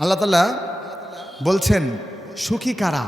আল্লাহ তালা বলছেন, সুখী কারা?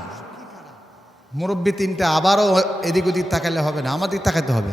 মুরব্বী তিনটা আবারও এদিক ওদিক তাকালে হবে না, আমাদের তাকাতে হবে।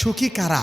সুখী কারা?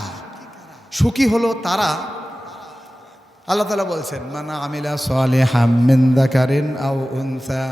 সুখী হলো তারা। আল্লাহ তালা বলছেন, মানা আমিলা সোয়ালে হামিন্দাকারিন আউ উনসা।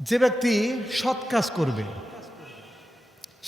যে ব্যক্তি সৎ কাজ করবে,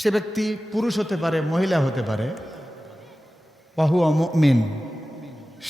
সে ব্যক্তি পুরুষ হতে পারে, মহিলা হতে পারে বাহু অমিন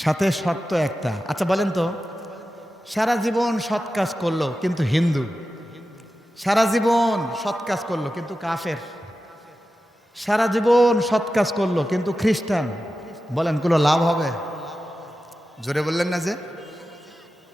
সাথে শর্ত একটা। আচ্ছা বলেন তো সারা জীবন সৎ কাজ করল কিন্তু হিন্দু। সারা জীবন সৎ কাজ করল কিন্তু কাফের। সারা জীবন সৎ কাজ করল কিন্তু খ্রিস্টান। বলেন, কোনো লাভ হবে? জোরে বললেন না যে?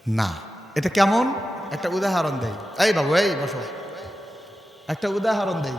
না। এটা কেমন? একটা উদাহরণ দেই। এই বাবু, এই বসো। একটা উদাহরণ দেই।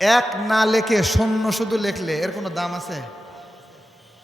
এক না লেখে শূন্য শুধু লেখলে এর কোনো দাম আছে?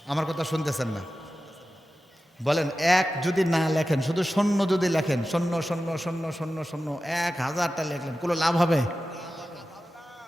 আমার কথা শুনতেছেন না। বলেন, এক যদি না লেখেন, শুধু শূন্য যদি লেখেন, শূন্য শূন্য শূন্য শূন্য শূন্য, এক হাজারটা লেখলেন, কোনো লাভ হবে?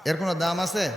এর কোনো দাম আছে?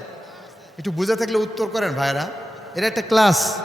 একটু বুঝে থাকলে উত্তর করেন ভাইরা। এটা একটা ক্লাস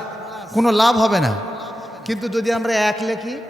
কোনো লাভ হবে না। কিন্তু যদি আমরা এক লেখি,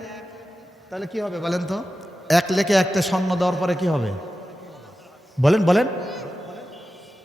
তাহলে কি হবে বলেন তো? এক লেখে একটা স্বর্ণ দেওয়ার পরে কি হবে? বলেন বলেন।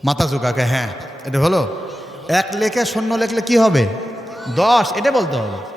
মাথা চুকাকে হ্যাঁ এটা হলো। এক লেখে শূন্য লেখলে কি হবে? দশ, এটা বলতে হবে।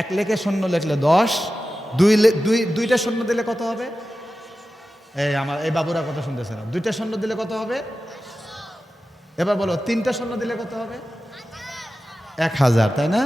এক লেখে শূন্য লেখলে দশ, দুই দুই, দুইটা শূন্য দিলে কত হবে? এই আমার, এই বাবুরা কথা শুনতেছে না। দুইটা শূন্য দিলে কত হবে? এবার বলো, তিনটা শূন্য দিলে কত হবে? এক হাজার, তাই না?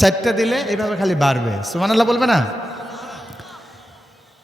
চারটা দিলে এইভাবে খালি বাড়বে। সুমান আল্লাহ বলবে না?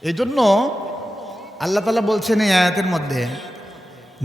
এই জন্য আল্লাহ তালা বলছেন এই আয়াতের মধ্যে,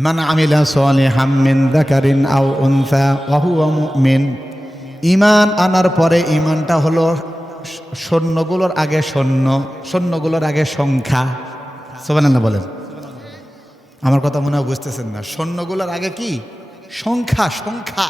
মান আমিলা সালিহাম মিন যাকারিন আও উনসা ওয়া হুয়া মুমিন। ঈমান আনার পরে ঈমানটা হলো সৈন্যগুলোর আগে সৈন্য সৈন্যগুলোর আগে সংখ্যা। সুবহানাল্লাহ বলেন। আমার কথা মনে হয় বুঝতেছেন না। সৈন্যগুলোর আগে কি? সংখ্যা সংখ্যা।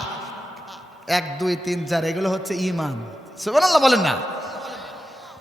এক, দুই, তিন, চার, এগুলো হচ্ছে ইমান সুবহানাল্লাহ বলেন না।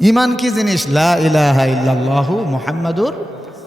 ইমান কি জিনিস? লা ইলাহা ইল্লাল্লাহু মুহাম্মাদুর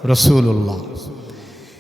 রাসূলুল্লাহ।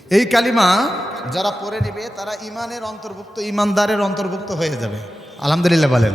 এই কালিমা যারা পড়ে নেবে, তারা ইমানের অন্তর্ভুক্ত ইমানদারের অন্তর্ভুক্ত হয়ে যাবে। আলহামদুলিল্লাহ বলেন।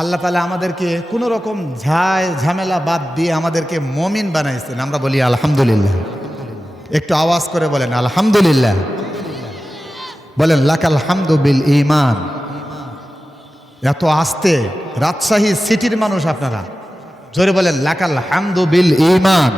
আল্লাহ তালা আমাদেরকে কোনো রকম ঝায়, ঝামেলা বাদ দিয়ে আমাদেরকে মমিন বানাইছেন। আমরা বলি আলহামদুলিল্লাহ। একটু আওয়াজ করে বলেন, আলহামদুলিল্লাহ। বলেন, লাকাল হামদু বিল ইমান এত আস্তে রাজশাহী সিটির মানুষ আপনারা। জোরে বলেন, লাকাল হামদু বিল ইমান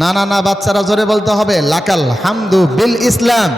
না না না, বাচ্চারা জোরে বলতে হবে, লাকাল হামদু বিল ইসলাম।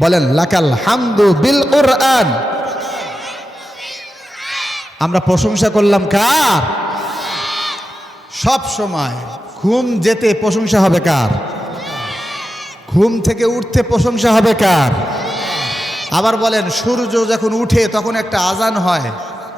বলেন, লাকাল হামদু বিল কোরআন। আমরা প্রশংসা করলাম কার? সব সময় ঘুম যেতে প্রশংসা হবে কার? ঘুম থেকে উঠতে প্রশংসা হবে কার? আবার বলেন, সূর্য যখন উঠে তখন একটা আজান হয়,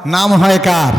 নাম হয় কার?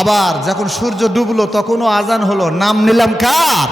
আবার যখন সূর্য ডুবলো তখনও আজান হলো, নাম নিলাম কার?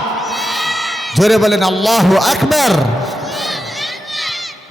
ধরে বলেন, আল্লাহ আকবার।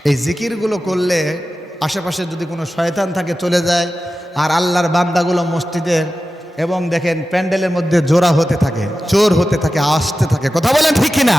এই জিকিরগুলো করলে আশেপাশে যদি কোনো শয়তান থাকে চলে যায় আর আল্লাহর বান্দাগুলো মসজিদের এবং দেখেন প্যান্ডেলের মধ্যে জোড়া হতে থাকে চোর হতে থাকে আসতে থাকে। কথা বলেন ঠিক কিনা?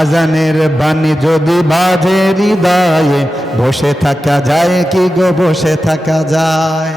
আজানের বাণী যদি বাজে হৃদয়ে বসে থাকা যায় কি গো বসে থাকা যায়?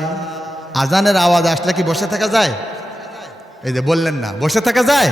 আজানের আওয়াজ আসলে কি বসে থাকা যায়? এই যে বললেন না বসে থাকা যায়?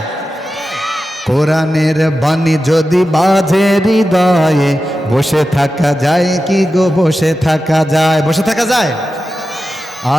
কোরআনের বাণী যদি বাজে হৃদয়ে বসে থাকা যায় কি গো? বসে থাকা যায়। বসে থাকা যায়?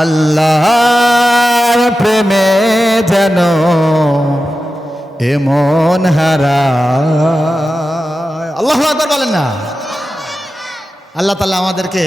আল্লাহর প্রেমে যেন এমন হারা আল্লাহ আকবার বলেন না। আল্লাহ তালা আমাদেরকে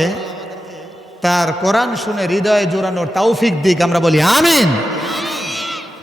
তার কোরআন শুনে হৃদয়ে জোরানোর তৌফিক দিক, আমরা বলি আমিন।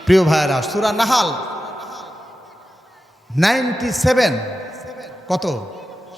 প্রিয় ভাইরা সুরা নাহাল নাইনটি সেভেন কত?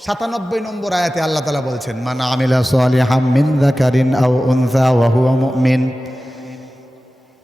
সাতানব্বই নম্বর আয়াতে আল্লাহ তালা বলছেন মানে আমিলা সালিহাম মিন যাকারিন আও উনসা ওয়া হুয়া মুমিন।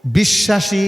বিশ্বাসী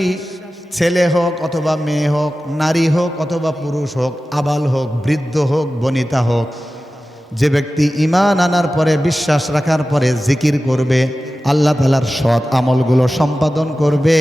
ছেলে হোক অথবা মেয়ে হোক, নারী হোক অথবা পুরুষ হোক, আবাল হোক, বৃদ্ধ হোক, বনিতা হোক, যে ব্যক্তি ইমান আনার পরে, বিশ্বাস রাখার পরে জিকির করবে, আল্লাহ তালার সৎ আমলগুলো সম্পাদন করবে।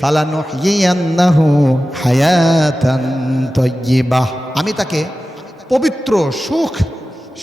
ফালানুহিয়ান্নাহু হায়াতান তয়্যিবাহ আমি তাকে পবিত্র, সুখ,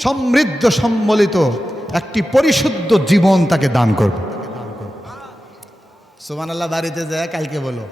সমৃদ্ধ, সম্বলিত একটি পরিশুদ্ধ জীবন তাকে দান করবে। সুবহান আল্লাহ বাড়িতে যায়, কালকে বলো।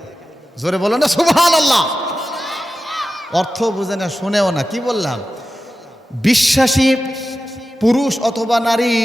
জোরে বলো না সুবহান আল্লাহ অর্থ বুঝে না, শুনেও না, কি বললাম? বিশ্বাসী পুরুষ অথবা নারী,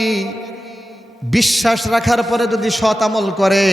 বিশ্বাস রাখার পরে যদি সৎ আমল করে,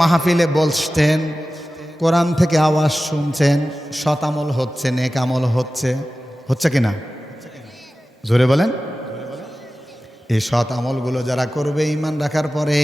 মাহফিলে বলছেন কোরআন থেকে আওয়াজ শুনছেন, সৎ আমল হচ্ছে, নেক আমল হচ্ছে। হচ্ছে কি না জোরে বলেন। এই সৎ আমলগুলো যারা করবে ইমান রাখার পরে,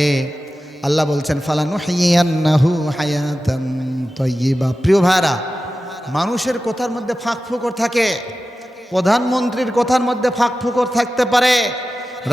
আল্লাহ বলছেন ফালানু হাইয়ান্নাহু হায়াতান তয়্যিবা প্রিয় ভাইরা মানুষের কথার মধ্যে ফাঁক ফুকর থাকে, প্রধানমন্ত্রীর কথার মধ্যে ফাঁক ফুকর থাকতে পারে,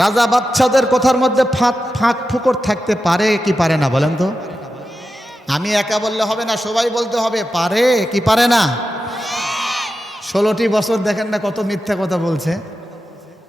রাজা বাচ্চাদের কথার মধ্যে ফাঁক ফাঁক ফুকর থাকতে পারে কি পারে না বলেন তো? আমি একা বললে হবে না, সবাই বলতে হবে, পারে কি পারে না? ষোলোটি বছর দেখেন না কত মিথ্যা কথা বলছে।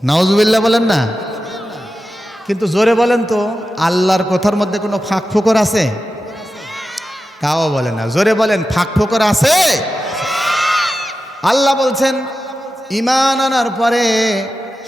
নাউজুবিল্লাহ বলেন না? কিন্তু জোরে বলেন তো, আল্লাহর কথার মধ্যে কোনো ফাঁক ফোকর আছে? তাও বলে না। জোরে বলেন, ফাঁক ফোকর আছে? আল্লাহ বলছেন, ইমান আনার পরে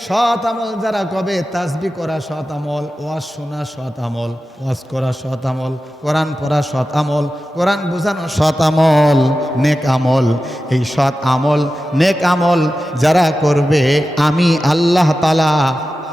সৎ আমল যারা কবে তাসবি করা সৎ আমল, ওয়াজ শোনা সৎ আমল, ওয়াজ করা সৎ আমল, কোরআন পড়া সৎ আমল, কোরআন বোঝানো সৎ আমল, নেক আমল। এই সৎ আমল, নেক আমল যারা করবে, আমি আল্লাহ তালা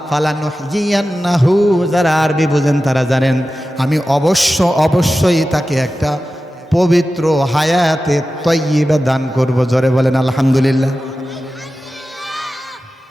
ফালানুহিয়ান্নাহু যারা আরবি বুঝেন তারা জানেন। আমি অবশ্য, অবশ্যই তাকে একটা পবিত্র হায়াতে তৈবা দান করব, জোরে বলেন আলহামদুলিল্লাহ।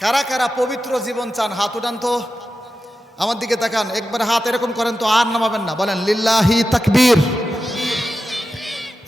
কারা কারা পবিত্র জীবন চান, হাত উঠান তো। আমার দিকে তাকান, একবার হাত এরকম করেন তো আর নামাবেন না। বলেন, লিল্লাহি তাকবীর।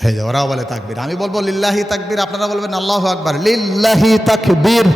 এই যে ওরাও বলে তাকবীর। আমি বলব, লিল্লাহি তাকবীর। আপনারা বলবেন, আল্লাহ আকবার। লিল্লাহি তাকবীর।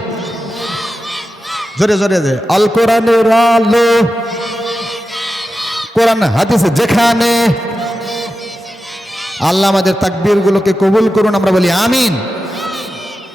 জোরে জোরে জোরে। আল কোরআনের আলো, কোরআন হাদিসে যেখানে আল্লাহ আমাদের তাকবীরগুলোকে কবুল করুন, আমরা বলি আমিন।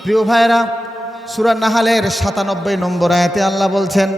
প্রিয় ভাইরা সুরা নাহালের সাতানব্বই নম্বর আয়াতে আল্লাহ বলছেন,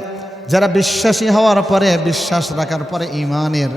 যারা বিশ্বাসী হওয়ার পরে, বিশ্বাস রাখার পরে ইমানের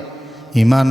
ইমান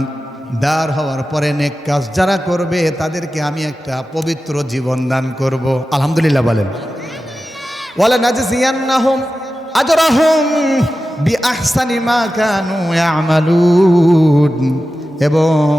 দার হওয়ার পরে নেক কাজ যারা করবে, তাদেরকে আমি একটা পবিত্র জীবন দান করব। আলহামদুলিল্লাহ বলেন। ওয়ালা নাজজিয়ান্নাহুম আজরাহুম মা এবং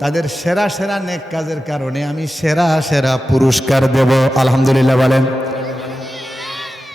তাদের সেরা সেরা নেক কাজের কারণে আমি সেরা সেরা পুরস্কার দেব। আলহামদুলিল্লাহ বলেন।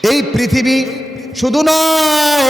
এই পৃথিবী শুধু নয়,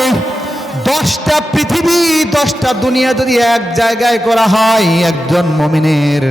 দশটা পৃথিবী, দশটা দুনিয়া যদি এক জায়গায় করা হয়, একজন মমিনের,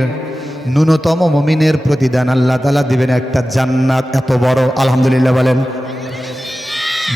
ন্যূনতম মমিনের প্রতিদান আল্লাহ তালা দিবেন একটা জান্নাত। এত বড়, আলহামদুলিল্লাহ বলেন।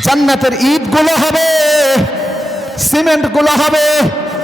জান্নাতের ইটগুলো হবে, সিমেন্টগুলো হবে,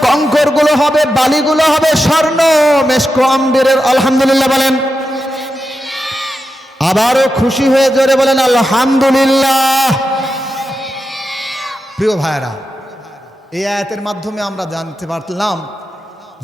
কঙ্করগুলো হবে, বালিগুলো হবে, স্বর্ণ, মেশকো, আম্বিরের, আলহামদুলিল্লাহ বলেন। আবারও খুশি হয়ে জোরে বলেন, আলহামদুলিল্লাহ। প্রিয় ভাইরা এই আয়াতের মাধ্যমে আমরা জানতে পারলাম,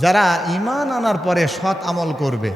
যারা ইমান আনার পরে সৎ আমল করবে,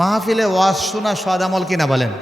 মাহফিলে ওয়াজ শোনা সৎ আমল কিনা বলেন?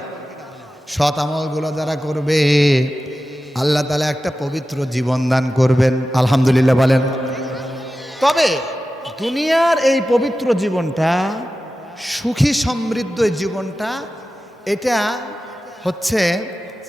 সৎ আমলগুলো যারা করবে, আল্লাহ তালা একটা পবিত্র জীবন দান করবেন, আলহামদুলিল্লাহ বলেন। তবে দুনিয়ার এই পবিত্র জীবনটা, সুখী সমৃদ্ধ জীবনটা এটা হচ্ছে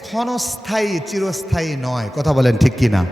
ক্ষণস্থায়ী, চিরস্থায়ী নয়। কথা বলেন ঠিক কি না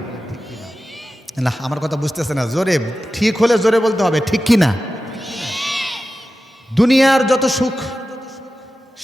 না আমার কথা বুঝতেছে না। জোরে, ঠিক হলে জোরে বলতে হবে, ঠিক কি না দুনিয়ার যত সুখ,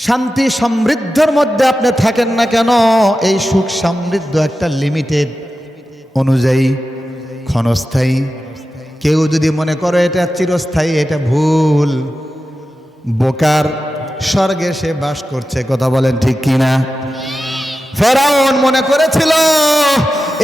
শান্তি, সমৃদ্ধর মধ্যে আপনি থাকেন না কেন, এই সুখ, সমৃদ্ধ একটা লিমিটেড অনুযায়ী ক্ষণস্থায়ী। কেউ যদি মনে করে এটা চিরস্থায়ী, এটা ভুল, বোকার স্বর্গে সে বাস করছে, কথা বলেন ঠিক কিনা? ফেরাউন মনে করেছিল,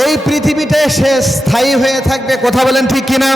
এই পৃথিবীতে সে স্থায়ী হয়ে থাকবে কথা বলেন ঠিক কিনা?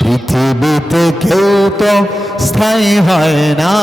পৃথিবীতে কেউ তো স্থায়ী হয় না।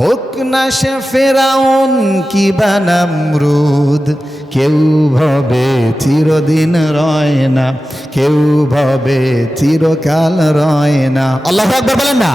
হোক না সে ফেরাউন কি বানামরুদ কেউ ভবে চিরদিন রয় না, কেউ ভবে চিরকাল রয় না। আল্লাহ একবার বলেন না?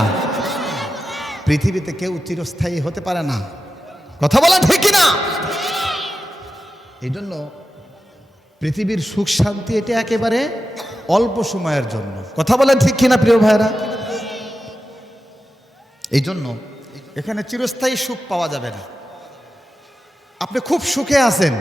পৃথিবীতে কেউ চিরস্থায়ী হতে পারে না। কথা বলা ঠিক না? এই জন্য পৃথিবীর সুখ শান্তি এটা একেবারে অল্প সময়ের জন্য। কথা বলেন ঠিক কিনা প্রিয় ভাইরা এই জন্য এখানে চিরস্থায়ী সুখ পাওয়া যাবে না। আপনি খুব সুখে আছেন।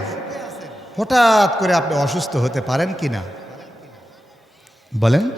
হঠাৎ করে আপনি অসুস্থ হতে পারেন কি না? বলেন।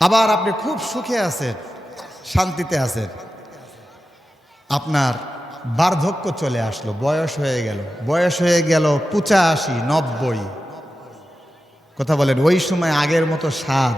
আবার আপনি খুব সুখে আছেন, শান্তিতে আছেন। আপনার বার্ধক্য চলে আসলো, বয়স হয়ে গেল। বয়স হয়ে গেল পঁচাশি, নব্বই। কথা বলেন, ওই সময় আগের মতো স্বাদ,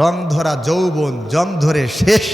রং ধরা যৌবন জং ধরে শেষ।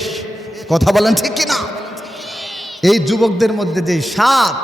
কথা বলেন ঠিক কিনা এই যুবকদের মধ্যে যে স্বাদ,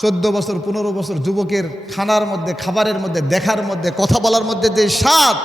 চোদ্দ বছর, পনেরো বছর যুবকের খানার মধ্যে, খাবারের মধ্যে, দেখার মধ্যে, কথা বলার মধ্যে যে স্বাদ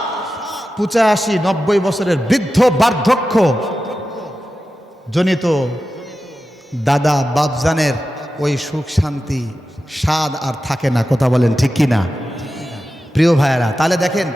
পঁচাশি, নব্বই বছরের বৃদ্ধ বার্ধক্য জনিত দাদা বাপজানের ওই সুখ শান্তি, স্বাদ আর থাকে না, কথা বলেন ঠিক কি না? প্রিয় ভাইয়েরা, তাহলে দেখেন,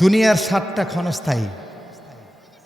দুনিয়ার স্বাদটা ক্ষণস্থায়ী।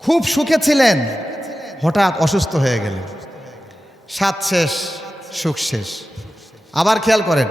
খুব সুখে ছিলেন, হঠাৎ অসুস্থ হয়ে গেলেন। স্বাদ শেষ, সুখ শেষ। আবার খেয়াল করেন,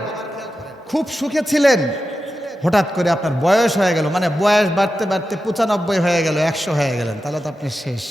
খুব সুখে ছিলেন হঠাৎ করে আপনার বয়স হয়ে গেল মানে বয়স বাড়তে বাড়তে পঁচানব্বই হয়ে গেল, একশো হয়ে গেলেন, তাহলে তো আপনি শেষ।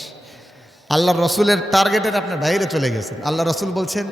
আল্লাহ রসুলের টার্গেটের আপনার বাইরে চলে গেছেন। আল্লাহ রসুল বলছেন,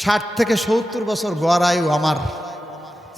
ষাট থেকে সত্তর বছর গড় আয়ু আমার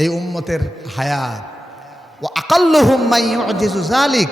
এই উম্মতের হায়াত। ও আকাল্লুমাইজিক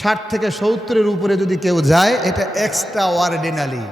ষাট থেকে সত্তরের উপরে যদি কেউ যায়, এটা এক্সট্রা ওয়ার্ডিনালি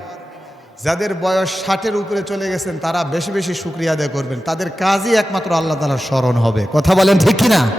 যাদের বয়স ষাটের উপরে চলে গেছেন, তারা বেশি বেশি শুক্রিয়া আদায় করবেন। তাদের কাজই একমাত্র আল্লাহ তালার স্মরণ হবে। কথা বলেন ঠিক কিনা?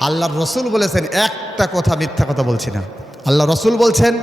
আল্লাহর রসুল বলেছেন, একটা কথা মিথ্যা কথা বলছি না। আল্লাহ রসুল বলছেন,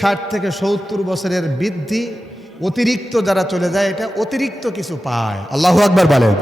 ষাট থেকে সত্তর বছরের বৃদ্ধি, অতিরিক্ত যারা চলে যায়, এটা অতিরিক্ত কিছু পায়। আল্লাহ আকবার বলেন।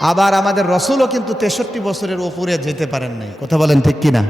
আবার আমাদের রসুলও কিন্তু তেষট্টি বছরের ওপরে যেতে পারেন নাই। কথা বলেন ঠিক কিনা?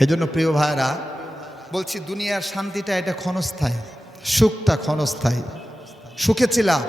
এই জন্য প্রিয় ভাইরা বলছি, দুনিয়ার শান্তিটা এটা ক্ষণস্থায়ী। সুখটা ক্ষণস্থায়ী। সুখে ছিলাম,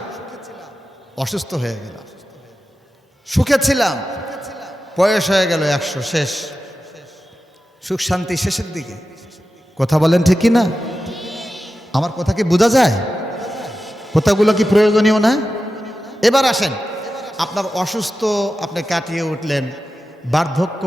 অসুস্থ হয়ে গেলাম। সুখে ছিলাম, বয়স হয়ে গেল একশো শেষ। সুখ শান্তি শেষের দিকে। কথা বলেন ঠিক কি না আমার কথা কি বোঝা যায়? কথাগুলো কি প্রয়োজনীয় না? এবার আসেন, আপনার অসুস্থ, আপনি কাটিয়ে উঠলেন, বার্ধক্য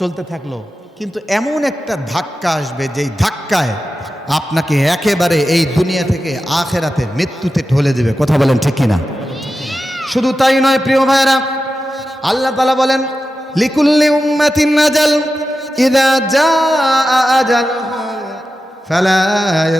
চলতে থাকল। কিন্তু এমন একটা ধাক্কা আসবে, যেই ধাক্কায় আপনাকে একেবারে এই দুনিয়া থেকে আখেরাতে মৃত্যুতে ঠলে দেবে। কথা বলেন ঠিক কিনা? শুধু তাই নয়, প্রিয় ভাইরা আল্লাহ তালা বলেন, লিকুল্লি উম্মাতিন নাজাল, ইদা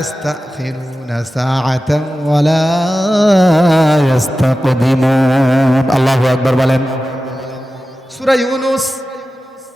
ইস্তাখিরুনা সাআতান ওয়ালা ইস্তাকদিমুন। আল্লাহু আকবার বলেন। সূরা ইউনুস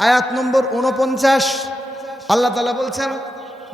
আয়াত নম্বর 49 আল্লাহ তাআলা বলছেন,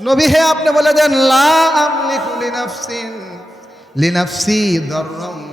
নবী হে, আপনি বলে দেন লিনাফসি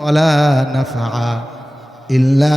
ওয়ালা নাফআ ইল্লা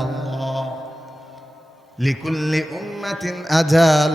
আল্লাহ লিকুল্লি আজাল,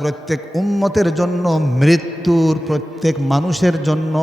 প্রত্যেক উম্মতের জন্য মৃত্যুর, প্রত্যেক মানুষের জন্য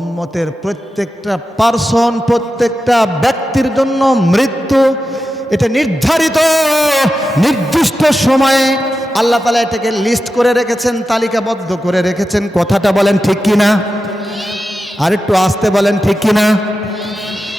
উম্মতের প্রত্যেকটা পার্সন প্রত্যেকটা ব্যক্তির জন্য মৃত্যু এটা নির্ধারিত নির্দিষ্ট সময়ে আল্লাহ তালা এটাকে লিস্ট করে রেখেছেন, তালিকাবদ্ধ করে রেখেছেন। কথাটা বলেন ঠিক কিনা? আর একটু আসতে বলেন ঠিক কিনা?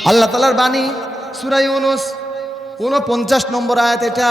আল্লাহ তালার বাণী সুরাই উনুস উনপঞ্চাশ নম্বর আয়াত এটা।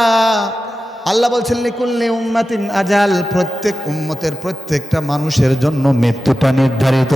আল্লাহ বলছেন, লিকুল্লি উম্মাতিন আজাল, প্রত্যেক উম্মতের প্রত্যেকটা মানুষের জন্য মৃত্যুটা নির্ধারিত।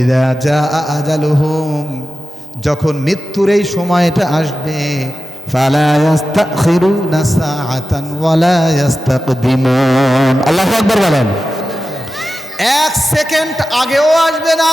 ইদা যা আজালুহুম, যখন মৃত্যুর এই সময়টা আসবে ফালা ইয়াস্তাখিরুনা সাআতান ওয়ালা ইয়াস্তাকদিমুন আল্লাহু আকবার বলেন। এক সেকেন্ড আগেও আসবে না,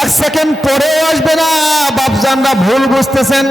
এক সেকেন্ড পরেও আসবে না। বাপজানরা ভুল বুঝতেছেন,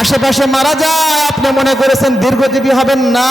আশেপাশে মারা যায়, আপনি মনে করেছেন দীর্ঘজীবী হবেন না,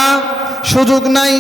সুযোগ নাই।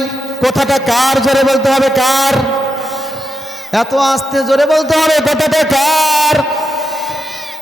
কথাটা কার জোরে বলতে হবে? কার? এত আস্তে জোরে বলতে হবে, কথাটা কার?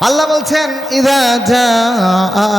আল্লাহ বলছেন, ইদা যা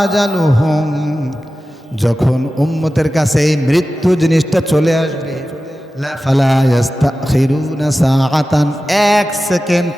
আজালুহুম, যখন উম্মতের কাছে এই মৃত্যু জিনিসটা চলে আসবে এক সেকেন্ড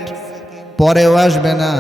পরেও আসবে না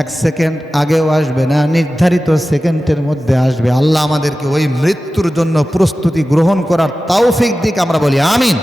এক সেকেন্ড আগেও আসবে না, নির্ধারিত সেকেন্ডের মধ্যে আসবে। আল্লাহ আমাদেরকে ওই মৃত্যুর জন্য প্রস্তুতি গ্রহণ করার তাওফিক দিক আমরা বলি, আমিন।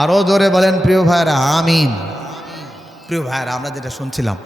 আরও জোরে বলেন, প্রিয় ভাইরা আমিন। প্রিয় ভাইরা আমরা যেটা শুনছিলাম।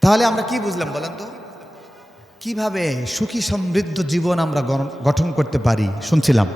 তাহলে আমরা কি বুঝলাম বলেন তো? কীভাবে সুখী সমৃদ্ধ জীবন আমরা গঠন করতে পারি? শুনছিলাম।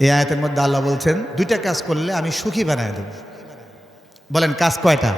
এই আয়াতের মধ্যে আল্লাহ বলছেন, দুইটা কাজ করলে আমি সুখী বানায় দেব। বলেন, কাজ কয়টা?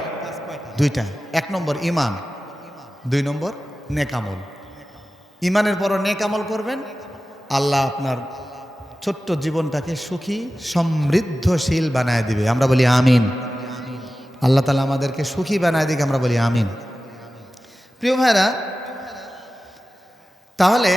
দুইটা। এক নম্বর ইমান দুই নম্বর নেকামল ইমানের পরও নেকামল করবেন। আল্লাহ আপনার ছোট্ট জীবনটাকে সুখী, সমৃদ্ধশীল বানায় দিবে। আমরা বলি, আমিন। আল্লাহ তালা আমাদেরকে সুখী বানায় দিকে, আমরা বলি আমিন। প্রিয় ভাইরা তাহলে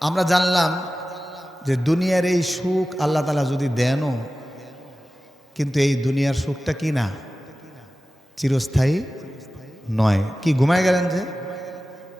আমরা জানলাম যে দুনিয়ার এই সুখ আল্লাহ তালা যদি দেনও, কিন্তু এই দুনিয়ার সুখটা কি না? চিরস্থায়ী নয়। কি, ঘুমায় গেলেন যে?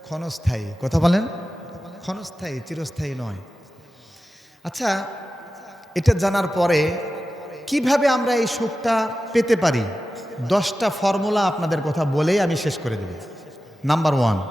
ক্ষণস্থায়ী। কথা বলেন। ক্ষণস্থায়ী, চিরস্থায়ী নয়। আচ্ছা এটা জানার পরে কীভাবে আমরা এই সুখটা পেতে পারি? দশটা ফর্মুলা আপনাদের কথা বলেই আমি শেষ করে দেব। নাম্বার ওয়ান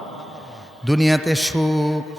দুনিয়াতে সুখ।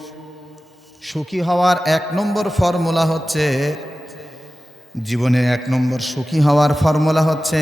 সুখী হওয়ার এক নম্বর ফর্মুলা হচ্ছে জীবনের এক নম্বর সুখী হওয়ার ফর্মুলা হচ্ছে,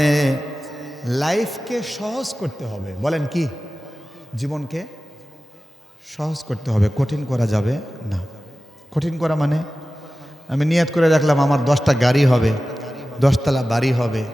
লাইফকে সহজ করতে হবে। বলেন কি? জীবনকে সহজ করতে হবে, কঠিন করা যাবে না। কঠিন করা মানে? আমি নিয়াত করে রাখলাম, আমার দশটা গাড়ি হবে। দশতলা বাড়ি হবে।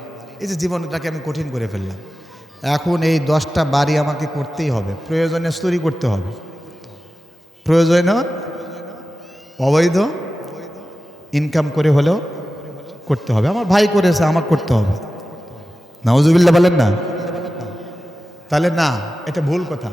এই যে জীবনটাকে আমি কঠিন করে ফেললাম। এখন এই দশটা বাড়ি আমাকে করতেই হবে। প্রয়োজনে স্তরি করতে হবে। প্রয়োজনে অবৈধ ইনকাম করে হলেও করতে হবে। আমার ভাই করেছে, আমার করতে হবে। নাউজুবিল্লা বলেন না? তাহলে না, এটা ভুল কথা।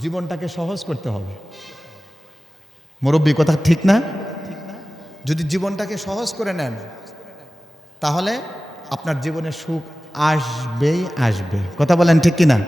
জীবনটাকে সহজ করতে হবে। মুরব্বী, কথা ঠিক না? যদি জীবনটাকে সহজ করে নেন তাহলে আপনার জীবনে সুখ আসবেই আসবে। কথা বলেন ঠিক কিনা?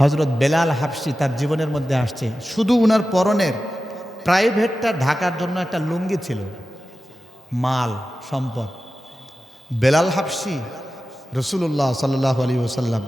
হজরত বেলাল হাফসি তার জীবনের মধ্যে আসছে। শুধু উনার পরনের প্রাইভেটটা ঢাকার জন্য একটা লুঙ্গি ছিল। মাল, সম্পদ। বেলাল হাফসি রসুল্লাহ সাল্লাহ আলী ওসাল্লাম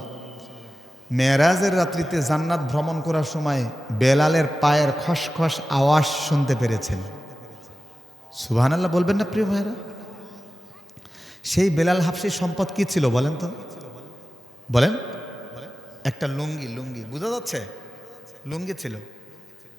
মেয়েরাজের রাত্রিতে জান্নাত ভ্রমণ করার সময় বেলালের পায়ের খসখস আওয়াজ শুনতে পেরেছেন। সুবাহ আল্লাহ বলবেন না প্রিয় ভাইরা সেই বেলাল হাফসির সম্পদ কি ছিল বলেন তো? বলেন। একটা লুঙ্গি লুঙ্গি, বোঝা যাচ্ছে? লুঙ্গি ছিল।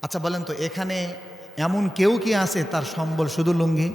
আচ্ছা বলেন তো, এখানে এমন কেউ কি আছে তার সম্বল শুধু লুঙ্গি?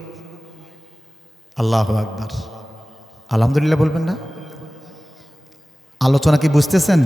আল্লাহ আকবার। আলহামদুলিল্লাহ বলবেন না? আলোচনা কি বুঝতেছেন?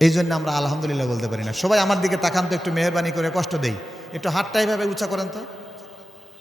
এই জন্য আমরা আলহামদুলিল্লাহ বলতে পারি না। সবাই আমার দিকে তাকান তো, একটু মেহরবানি করে কষ্ট দেই। একটু হাতটা এইভাবে উঁচা করেন তো।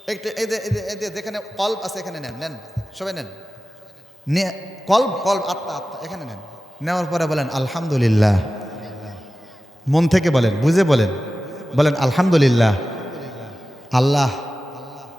একটু এই যে- যেখানে কল্প আছে, এখানে নেন নেন। সবাই নেন। নে কল্প কল্প আত্মা আত্মা, এখানে নেন। নেওয়ার পরে বলেন, আলহামদুলিল্লাহ। মন থেকে বলেন, বুঝে বলেন। বলেন, আলহামদুলিল্লাহ। আল্লাহ।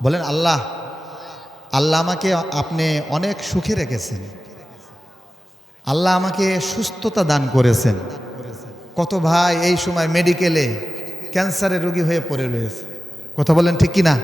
বলেন, আল্লাহ। আল্লাহ আমাকে আপনি অনেক সুখে রেখেছেন। আল্লাহ আমাকে সুস্থতা দান করেছেন। কত ভাই এই সময় মেডিকেলে ক্যান্সারের রোগী হয়ে পড়ে রয়েছে। কথা বলেন ঠিক কিনা?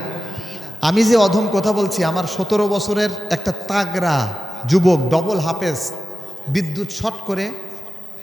আমি যে অধম কথা বলছি, আমার সতেরো বছরের একটা তাগরা যুবক ডবল হাফেজ, বিদ্যুৎ শট করে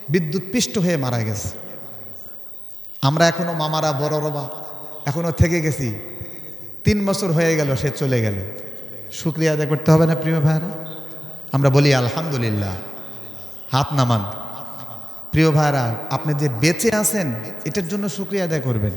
বিদ্যুৎ পিষ্ট হয়ে মারা গেছে। আমরা এখনও মামারা বড়রা এখনও থেকে গেছি। তিন বছর হয়ে গেল, সে চলে গেল। শুক্রিয়া আদায় করতে হবে না, প্রিয় ভাইরা আমরা বলি, আলহামদুলিল্লাহ। হাত নামান। প্রিয় ভাইরা আপনি যে বেঁচে আছেন, এটার জন্য শুক্রিয়া আদায় করবেন।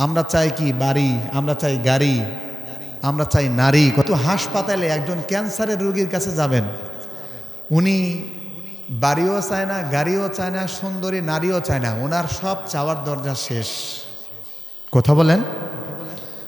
আমরা চাই কি বাড়ি, আমরা চাই গাড়ি, আমরা চাই নারী। কত হাসপাতালে একজন ক্যান্সারের রোগীর কাছে যাবেন। উনি বাড়িও চায় না, গাড়িও চায় না, সুন্দরী নারীও চায় না। ওনার সব চাওয়ার দরজা শেষ। কথা বলেন?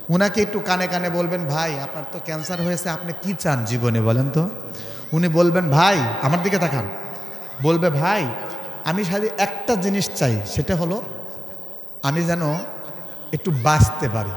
উনাকে একটু কানে কানে বলবেন, ভাই, আপনার তো ক্যান্সার হয়েছে, আপনি কি চান জীবনে বলেন তো? উনি বলবেন, ভাই, আমার দিকে তাকান। বলবে, ভাই, আমি সাথে একটা জিনিস চাই, সেটা হলো, আমি যেন একটু বাঁচতে পারি।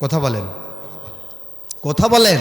কথা বলেন। কথা বলেন।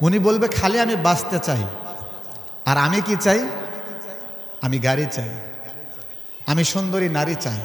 উনি বলবে, খালি আমি বাঁচতে চাই। আর আমি কি চাই? আমি গাড়ি চাই। আমি সুন্দরী নারী চাই।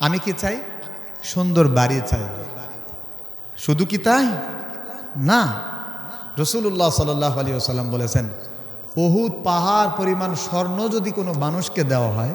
আমি কি চাই? সুন্দর বাড়ি চাই। শুধু কি তাই? না। রসুল্লাহ সাল্লাহ আলী সাল্লাম বলেছেন, বহুত পাহাড়, পরিমাণ স্বর্ণ যদি কোনো মানুষকে দেওয়া হয়,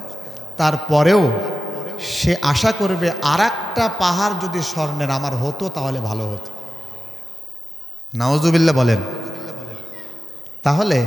তারপরেও সে আশা করবে আর একটা পাহাড় যদি স্বর্ণের আমার হতো, তাহলে ভালো হতো। নাওজুবিল্লা বলেন। তাহলে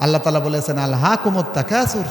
আল্লাহ তালা বলেছেন আল্লাহ কুমত্তাকাসুর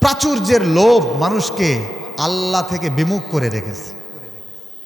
প্রাচুর্যের লোভ মানুষকে আল্লাহ থেকে বিমুখ করে রেখেছে।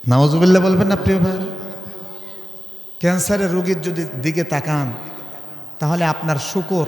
নাওজুবিল্লা বলবেন না, প্রিয় ভাই। ক্যান্সারের রোগীর যদি দিকে তাকান, তাহলে আপনার শুকর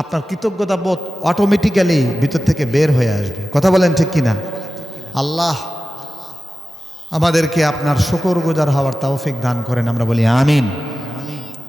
আপনার কৃতজ্ঞতা বোধ অটোমেটিক্যালি ভিতর থেকে বের হয়ে আসবে। কথা বলেন ঠিক কিনা? আল্লাহ আমাদেরকে আপনার শুকর গুজার হওয়ার তৌফিক দান করেন, আমরা বলি আমিন।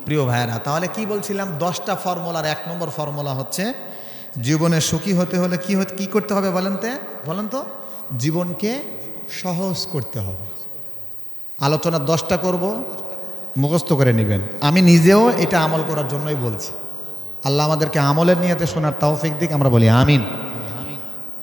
প্রিয় ভাইয়েরা, তাহলে কি বলছিলাম? দশটা ফর্মুলার এক নম্বর ফর্মুলা হচ্ছে, জীবনে সুখী হতে হলে কি হতে, কি করতে হবে বলেন তো? বলেন তো? জীবনকে সহজ করতে হবে। আলোচনা দশটা করব, মুখস্থ করে নেবেন। আমি নিজেও এটা আমল করার জন্যই বলছি। আল্লাহ আমাদেরকে আমলের নিয়েতে শোনার তৌফিক দিক, আমরা বলি আমিন।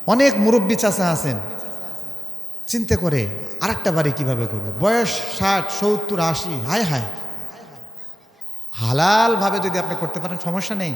অনেক মুরব্বী চাষা আছেন। চিন্তা করে আরেকটা বাড়ি কীভাবে করবে? বয়স ষাট, সত্তর, আশি, হায় হায়। হালালভাবে যদি আপনি করতে পারেন, সমস্যা নেই।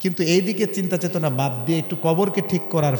কিন্তু এই দিকে চিন্তা চেতনা বাদ দিয়ে একটু কবরকে ঠিক করার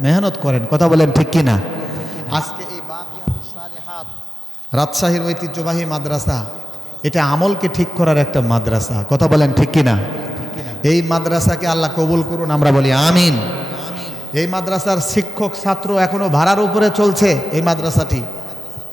মেহনত করেন। কথা বলেন ঠিক কিনা? আজকে এই রাজশাহীর ঐতিহ্যবাহী মাদ্রাসা। এটা আমলকে ঠিক করার একটা মাদ্রাসা। কথা বলেন ঠিক কিনা? এই মাদ্রাসাকে আল্লাহ কবুল করুন, আমরা বলি আমিন। এই মাদ্রাসার শিক্ষক, ছাত্র এখনও ভাড়ার উপরে চলছে এই মাদ্রাসাটি।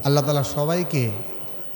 আল্লাহ তালা সবাইকে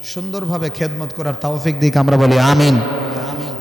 সুন্দরভাবে খেদমত করার তাওফিক দিক, আমরা বলি আমিন।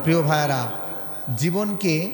প্রিয় ভাইয়েরা, জীবনকে,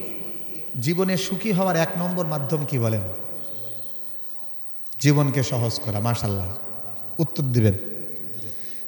জীবনে সুখী হওয়ার এক নম্বর মাধ্যম কি বলেন? জীবনকে সহজ করা মাশাল্লাহ উত্তর দিবেন।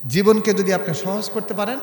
জীবনকে যদি আপনি সহজ করতে পারেন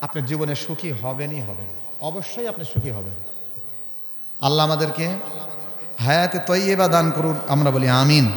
আপনি জীবনে সুখী হবেনই হবেন। অবশ্যই আপনি সুখী হবেন। আল্লাহ আমাদেরকে হায়াতে তৈবা দান করুন, আমরা বলি আমিন।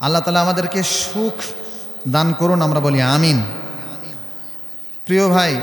আল্লাহ তালা আমাদেরকে সুখ দান করুন, আমরা বলি আমিন। প্রিয় ভাই,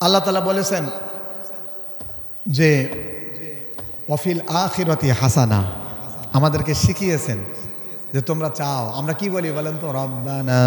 আল্লাহ তালা বলেছেন যে অফিল আখিরতি হাসানা। আমাদেরকে শিখিয়েছেন যে, তোমরা চাও। আমরা কি বলি বলেন তো? রব্বানা।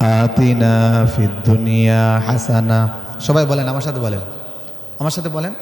আতিনা ফিদ্দুনিয়া হাসানা। সবাই বলেন, আমার সাথে বলেন। আমার সাথে বলেন।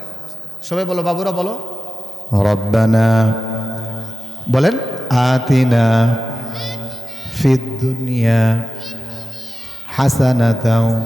সবাই বলো, বাবুরা বলো। রব্বানা। বলেন, আতিনা ফিদ্দুনিয়া হাসানাতাও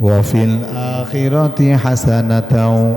ওয়াফিল আখিরাতি হাসানাতাও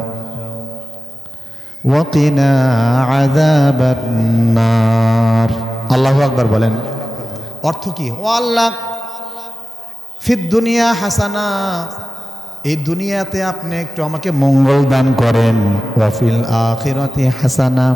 ওয়াকিনা আযাবান নার। আল্লাহু আকবার বলেন। অর্থ কি? ও আল্লাহ, ফিদ দুনিয়া হাসানা, এই দুনিয়াতে আপনি একটু আমাকে মঙ্গল দান করেন। ওয়াফিল আখিরাতি হাসানা,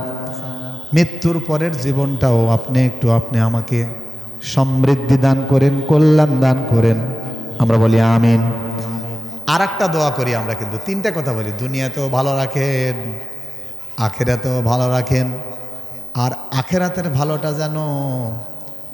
মৃত্যুর পরের জীবনটাও আপনি একটু আপনি আমাকে সমৃদ্ধি দান করেন, কল্যাণ দান করেন। আমরা বলি আমিন। আর একটা দোয়া করি আমরা কিন্তু, তিনটা কথা বলি, দুনিয়াতেও ভালো রাখেন, আখেরাতেও ভালো রাখেন। আর আখেরাতের ভালোটা যেন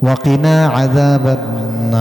ওয়াকিনা আযাবান্নার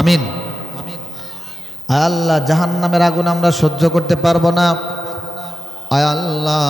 আমিন। আল্লাহ জাহান্নামের আগুন আমরা সহ্য করতে পারব না। আয় আল্লাহ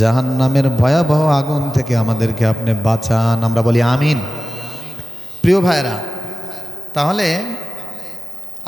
জাহান্নামের ভয়াবহ আগুন থেকে আমাদেরকে আপনি বাঁচান। আমরা বলি আমিন। প্রিয় ভাইরা তাহলে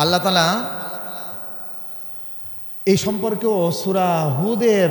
আল্লাহ তালা এই সম্পর্কেও সুরা হুদের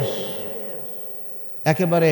একেবারে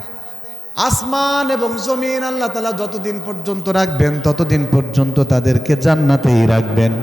আসমান এবং জমিন আল্লাহ তালা যতদিন পর্যন্ত রাখবেন, ততদিন পর্যন্ত তাদেরকে জান্নাতেই রাখবেন।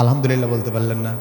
আলহামদুলিল্লাহ বলতে পারলেন না।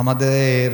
আমাদের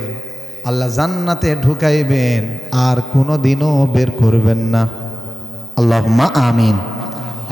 আল্লাহ জান্নাতে ঢুকাইবেন, আর কোনো দিনও বের করবেন না। আল্লাহ আমিন।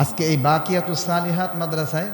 আজকে এই বাকিয়াতু সালিহাত মাদ্রাসায়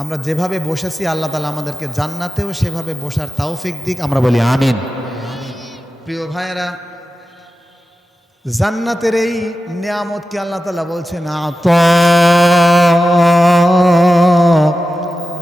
আমরা যেভাবে বসেছি, আল্লাহ তালা আমাদেরকে জান্নাতেও সেভাবে বসার তাওফিক দিক, আমরা বলি আমিন। প্রিয় ভাইয়েরা জান্নাতের এই নিয়ামতকে আল্লাহ তালা বলছেন, আত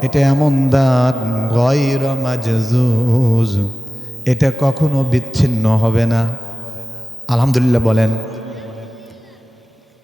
এটা এমন দান গয়র মাজুজ এটা কখনো বিচ্ছিন্ন হবে না। আলহামদুলিল্লাহ বলেন।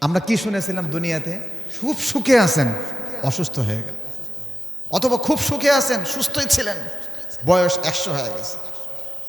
আমরা কি শুনেছিলাম দুনিয়াতে? খুব সুখে আছেন, অসুস্থ হয়ে গেল অথবা খুব সুখে আছেন, সুস্থই ছিলেন, বয়স একশো হয়ে গেছে।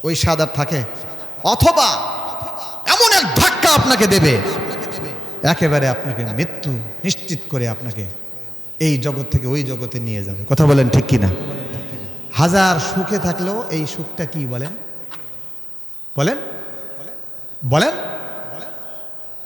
ওই সাদার থাকে। অথবা এমন এক ধাক্কা আপনাকে দেবে। একেবারে আপনাকে মৃত্যু নিশ্চিত করে আপনাকে এই জগৎ থেকে ওই জগতে নিয়ে যাবে। কথা বলেন ঠিক কিনা? হাজার সুখে থাকলেও এই সুখটা কি বলেন? বলেন? বলেন?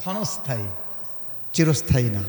ক্ষণস্থায়ী, চিরস্থায়ী না।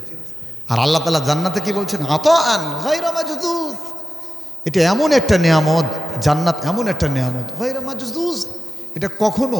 আর আল্লাহ তালা জান্নাতে কি বলছেন? আত আন এটা এমন একটা নিয়ামত, জান্নাত এমন একটা নিয়ামত। এটা কখনো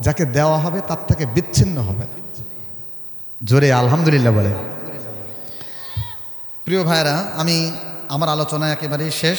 যাকে দেওয়া হবে তার থেকে বিচ্ছিন্ন হবে না। জোরে আলহামদুলিল্লাহ বলে। প্রিয় ভাইরা আমি আমার আলোচনা একেবারেই শেষ।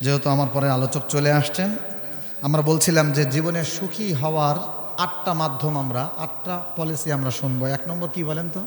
যেহেতু আমার পরে আলোচক চলে আসছেন, আমরা বলছিলাম যে জীবনে সুখী হওয়ার আটটা মাধ্যম আমরা, আটটা পলিসি আমরা শুনব। এক নম্বর কি বলেন তো?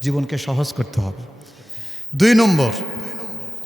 জীবনকে সহজ করতে হবে। দুই নম্বর,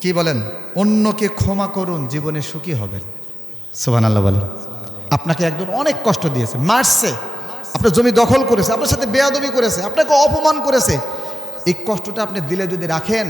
কি বলেন? অন্যকে ক্ষমা করুন, জীবনে সুখী হবেন। সোহান আল্লাহ বলেন। আপনাকে একজন অনেক কষ্ট দিয়েছে। মারছে। আপনার জমি দখল করেছে, আপনার সাথে বেয়াদবি করেছে, আপনাকে অপমান করেছে। এই কষ্টটা আপনি দিলে যদি রাখেন,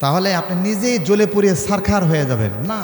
তাহলে আপনি নিজেই জ্বলে পুড়িয়ে সারখার হয়ে যাবেন। না।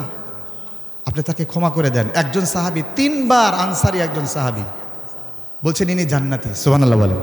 আপনি তাকে ক্ষমা করে দেন। একজন সাহাবি, তিনবার আনসারি একজন সাহাবি। বলছেন, ইনি জান্নাতি। সোহান আল্লাহ বলেন।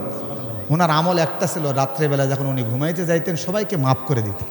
ওনার আমল একটা ছিল, রাত্রেবেলা যখন উনি ঘুমাইতে যাইতেন, সবাইকে মাফ করে দিতেন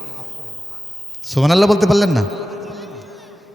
সোহান আল্লাহ বলতে পারলেন না?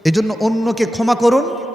এই জন্য অন্যকে ক্ষমা করুন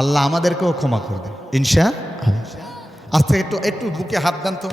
আল্লাহ আমাদেরকেও ক্ষমা করবে ইনশা আজ থেকে একটু একটু বুকে হাত দেন তো।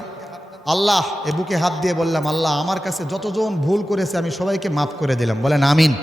আল্লাহ এ বুকে হাত দিয়ে বললাম আল্লাহ আমার কাছে যতজন ভুল করেছে আমি সবাইকে মাফ করে দিলাম। বলেন আমিন।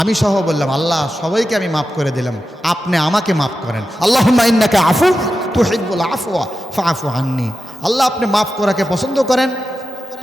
আমি সহ বললাম আল্লাহ সবাইকে আমি মাফ করে দিলাম। আপনি আমাকে মাফ করেন। আল্লাহ ইন্নাকে আফু তুহিব্বুল আফওয়া ফাফু আননি। আল্লাহ আপনি মাফ করাকে পছন্দ করেন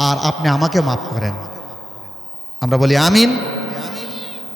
আর আপনি আমাকে মাফ করেন। আমরা বলি আমিন।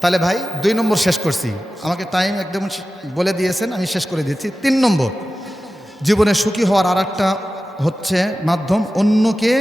তাহলে ভাই দুই নম্বর শেষ করছি। আমাকে টাইম একদম বলে দিয়েছেন, আমি শেষ করে দিচ্ছি। তিন নম্বর, জীবনে সুখী হওয়ার আর একটা হচ্ছে মাধ্যম, অন্যকে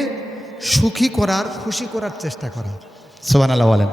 সুখী করার, খুশি করার চেষ্টা করা। সোহান আল্লাহ বলেন।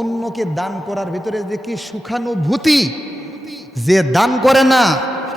অন্যকে দান করার ভিতরে যে কি সুখানুভূতি, যে দান করে না,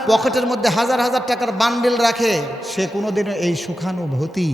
পকেটের মধ্যে হাজার হাজার টাকার বান্ডেল রাখে, সে কোনোদিনও এই সুখানুভূতি,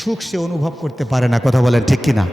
সুখ সে অনুভব করতে পারে না। কথা বলেন ঠিক কিনা?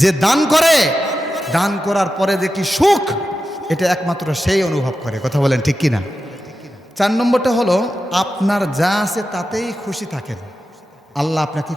যে দান করে দান করার পরে যে কি সুখ, এটা একমাত্র সেই অনুভব করে। কথা বলেন ঠিক কিনা? চার নম্বরটা হলো, আপনার যা আছে তাতেই খুশি থাকেন। আল্লাহ আপনাকে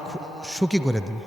সুখী করে দেবে।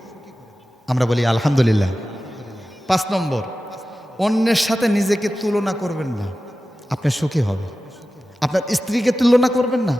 আমরা বলি আলহামদুলিল্লাহ। পাঁচ নম্বর, অন্যের সাথে নিজেকে তুলনা করবেন না। আপনি সুখী হবে আপনার স্ত্রীকে তুলনা করবেন না।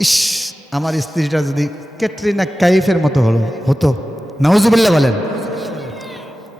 ইস, আমার স্ত্রীটা যদি ক্যাটরিনা কাইফের মতো হলো, হতো। নাউজুবিল্লাহ বলেন।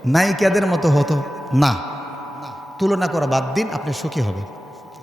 নায়িকাদের মতো হতো। না। তুলনা করা বাদ দিন, আপনি সুখী হবে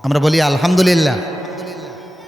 আমরা বলি, আলহামদুলিল্লাহ।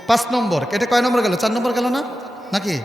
পাঁচ নম্বর, এটা কয় নম্বর গেল? চার নম্বর গেল না? নাকি?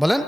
বলেন।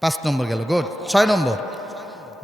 পাঁচ নম্বর গেল, গুড। ছয় নম্বর,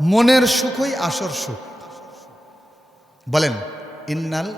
মনের সুখই আসর সুখ। বলেন, ইন্নাল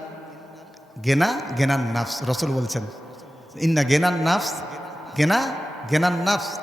গেনা গেনান নাফস। রসুল বলছেন, ইন্না গেনান নাফস, গেনা গেনান নাফস।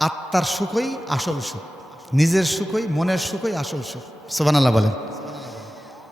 আত্মার সুখই আসল সুখ। নিজের সুখই, মনের সুখই, আসল সুখ। সোবান আল্লাহ বলেন।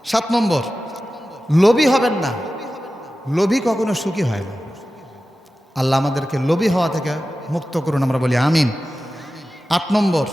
সাত নম্বর, লোভী হবেন না। লোভী কখনো সুখী হয় না। আল্লাহ আমাদেরকে লোভী হওয়া থেকে মুক্ত করুন, আমরা বলি আমিন। আট নম্বর,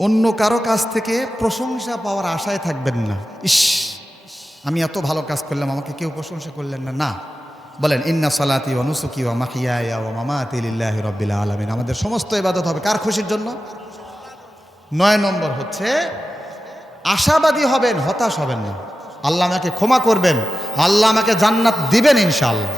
অন্য কারও কাছ থেকে প্রশংসা পাওয়ার আশায় থাকবেন না। ইস, আমি এত ভালো কাজ করলাম, আমাকে কেউ প্রশংসা করলেন না। না, বলেন, ইন্না সালাতি ও নুসুকি ও মাখিয়া ও মামাতি লিল্লাহি রব্বিল আলামিন। আমাদের সমস্ত ইবাদত হবে কার খুশির জন্য? নয় নম্বর হচ্ছে, আশাবাদী হবেন, হতাশ হবেন না। আল্লাহ আমাকে ক্ষমা করবেন, আল্লাহ আমাকে জান্নাত দিবেন ইনশাআল্লাহ।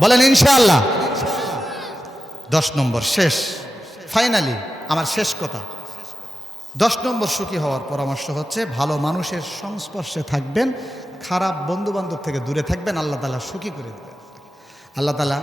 বলেন ইনশাআল্লাহ। দশ নম্বর শেষ। ফাইনালি আমার শেষ কথা। দশ নম্বর সুখী হওয়ার পরামর্শ হচ্ছে, ভালো মানুষের সংস্পর্শে থাকবেন, খারাপ বন্ধু বান্ধব থেকে দূরে থাকবেন, আল্লাহ তালা সুখী করে দেবেন। আল্লাহ তালা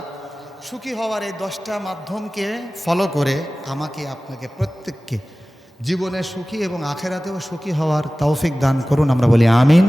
সুখী হওয়ার এই দশটা মাধ্যমকে ফলো করে আমাকে, আপনাকে প্রত্যেককে জীবনে সুখী এবং আখেরাতেও সুখী হওয়ার তৌফিক দান করুন, আমরা বলি আমিন।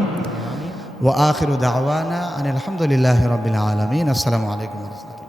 ও আখির দাওয়ানা আনিল আলহামদুলিল্লাহ রবিল আলমিন। আসসালামু আলাইকুম রহমতুল্লাহ।